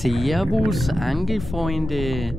Servus Angelfreunde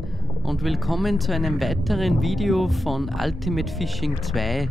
und willkommen zu einem weiteren Video von Ultimate Fishing 2.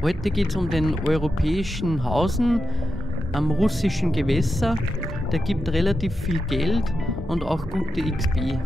Heute geht es um den europäischen Hausen am russischen Gewässer. Der gibt relativ viel Geld und auch gute XP.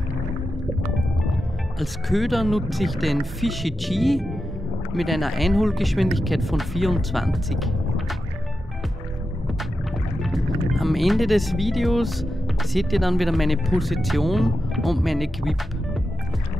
Als Köder nutze ich den Fishy G mit einer Einholgeschwindigkeit von 24. Am Ende des Videos seht ihr dann wieder meine Position und mein Equip.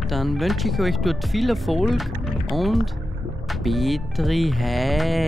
Dann wünsche ich euch dort viel Erfolg und Petri Heil.